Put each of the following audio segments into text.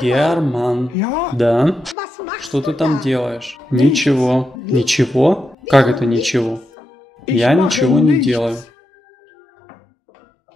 Герман. Да? Что ты там делаешь? Ничего. Ничего? Как это ничего? Я ничего не делаю.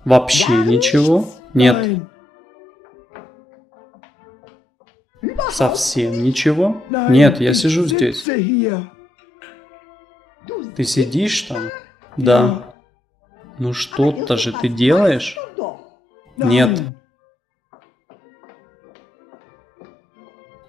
Вообще ничего? Нет. Совсем ничего? Нет, я сижу здесь. Ты сидишь там? Да. Ну что-то же ты делаешь? Нет.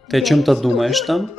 Ты о чем-то думаешь там?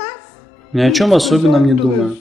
Ни о чем особенном не думаю.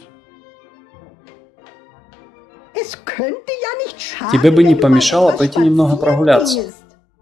Тебе бы не помешало пойти немного прогуляться.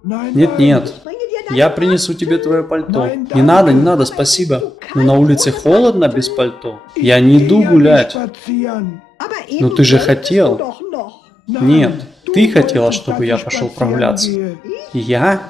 Нет, нет. Я принесу тебе твое пальто. Не надо, не надо, спасибо. Но на улице холодно без пальто. Я не иду гулять. Ну ты же хотел. Нет, ты хотела, чтобы я пошел прогуляться. Я?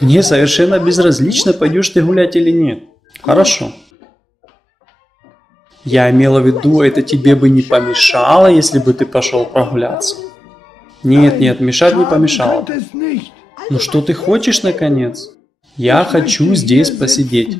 Мне совершенно безразлично, пойдешь ты гулять или нет. Хорошо. Я имела в виду, это тебе бы не помешало, если бы ты пошел прогуляться. Нет, нет, мешать не помешало. Ну что ты хочешь, наконец? Я хочу здесь посидеть.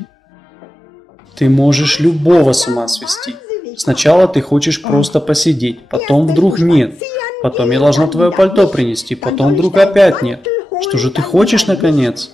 Ты можешь любого с ума свести. Сначала ты хочешь просто посидеть, потом вдруг нет. Потом я должна твое пальто принести, потом вдруг опять нет. Что же ты хочешь, наконец?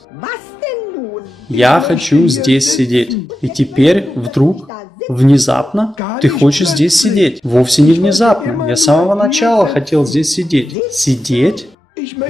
Я хочу здесь сидеть. И теперь вдруг, внезапно, ты хочешь здесь сидеть. Вовсе не внезапно. Я с самого начала хотел здесь сидеть. Сидеть?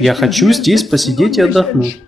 Я хочу здесь посидеть и отдохнуть.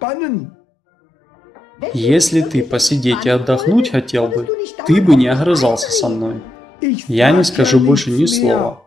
Если ты посидеть и отдохнуть хотел бы, ты бы не огрызался со мной. Я не скажу больше ни слова.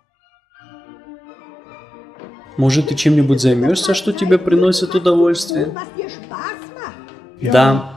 Может, ты чем-нибудь займешься, что тебе приносит удовольствие? Да.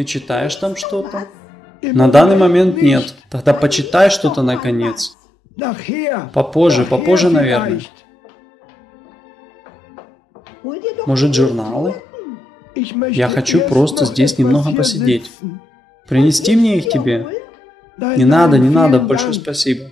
Ты читаешь там что-то? На данный момент нет. Тогда почитай что-то наконец. Попозже, попозже, наверное. Может, журналы? Я хочу просто здесь немного посидеть. Принести мне их тебе? Не надо, не надо, большое спасибо.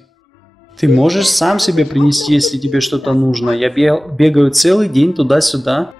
Ты можешь сам себе принести, если тебе что-то нужно. Я бе- бегаю целый день туда-сюда.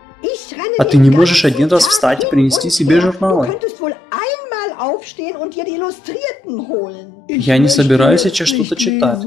А ты не можешь один раз встать и принести себе журналы. Я не собираюсь сейчас что-то читать.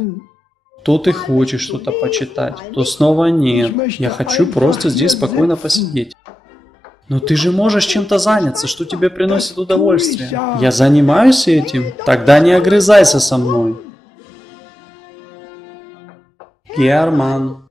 То ты хочешь что-то почитать, то снова нет. Я хочу просто здесь спокойно посидеть. Но ты же можешь чем-то заняться, что тебе приносит удовольствие. Я занимаюсь этим. Тогда не огрызайся со мной. Герман,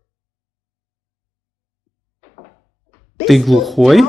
ты глухой?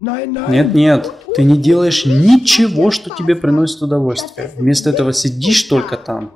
Nein, nein. Нет, нет, ты не делаешь ничего, что тебе приносит удовольствие. Вместо этого сидишь только там.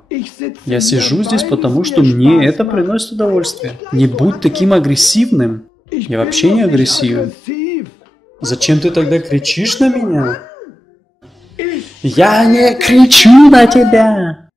Я сижу здесь, потому что мне это приносит удовольствие. Не будь таким агрессивным. Я вообще не агрессивен. Зачем ты тогда кричишь на меня? Я не кричу на тебя.